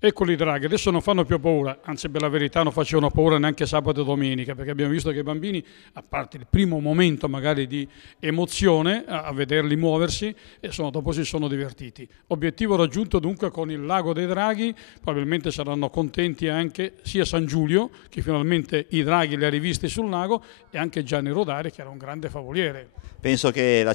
Eccoli draghi, adesso non fanno più paura, anzi per la verità non facevano paura neanche sabato e domenica, perché abbiamo visto che i bambini, a parte il primo momento magari di emozione a, a vederli muoversi, e sono, dopo si sono divertiti. Obiettivo raggiunto dunque con il lago dei draghi, probabilmente saranno contenti anche sia San Giulio, che finalmente i draghi li ha rivisti sul lago, e anche Gianni Rodari, che era un grande favoliere. Penso che la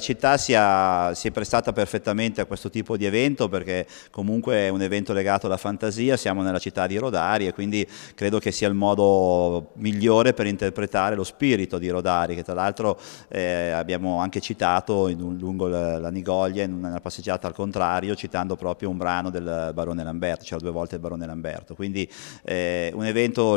città sia, si è prestata perfettamente a questo tipo di evento perché comunque è un evento legato alla fantasia, siamo nella città di Rodari e quindi credo che sia il modo migliore per interpretare lo spirito di Rodari che tra l'altro eh, abbiamo anche citato in, lungo la, Nigoglia in una passeggiata al contrario citando proprio un brano del Barone Lamberto, c'era due volte il Barone Lamberto, quindi eh, un evento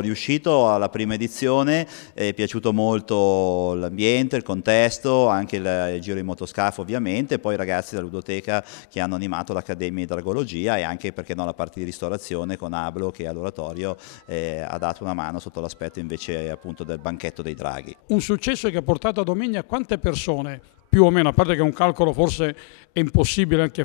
riuscito alla prima edizione, è piaciuto molto l'ambiente, il contesto, anche il, il, giro in motoscafo ovviamente, poi i ragazzi della ludoteca che hanno animato l'Accademia di Dragologia e anche perché no la parte di ristorazione con Ablo che all'oratorio eh, ha dato una mano sotto l'aspetto invece appunto del banchetto dei draghi. Un successo che ha portato a Domegna quante persone? Più o meno, a parte che un calcolo forse è impossibile anche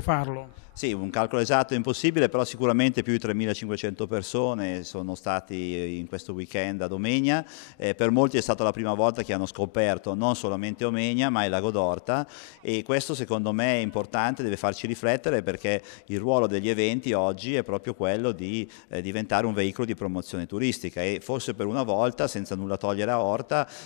farlo. Sì, un calcolo esatto è impossibile, però sicuramente più di 3.500 persone sono stati in questo weekend a Domegna. Eh, per molti è stata la prima volta che hanno scoperto non solamente Omegna, ma il Lago d'Orta. E questo secondo me è importante, deve farci riflettere perché il ruolo degli eventi oggi è proprio quello di eh, diventare un veicolo di promozione turistica. E forse per una volta, senza nulla togliere a Orta,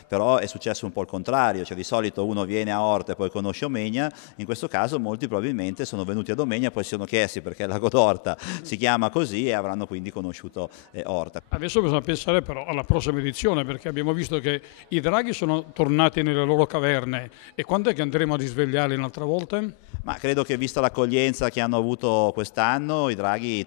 però è successo un po' il contrario, cioè di solito uno viene a Orta e poi conosce Omegna, in questo caso molti probabilmente sono venuti ad Omegna poi si sono chiesti perché il lago d'Orta si chiama così e avranno quindi conosciuto eh, Orta. Adesso bisogna pensare però alla prossima edizione perché abbiamo visto che i draghi sono tornati nelle loro caverne e quando è che andremo a risvegliarli un'altra volta? Ma credo che vista l'accoglienza che hanno avuto quest'anno i draghi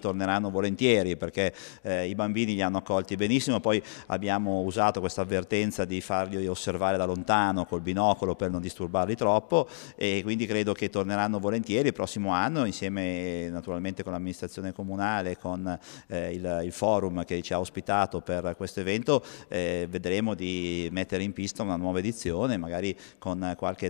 torneranno volentieri perché eh, i bambini li hanno accolti benissimo, poi abbiamo usato questa avvertenza di farli osservare da lontano col binocolo per non disturbarli troppo e quindi credo che torneranno volentieri il prossimo anno insieme naturalmente con l'amministrazione comunale, con eh, il, il, forum che ci ha ospitato per questo evento, eh, vedremo di mettere in pista una nuova edizione magari con qualche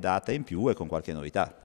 data in più e con qualche novità.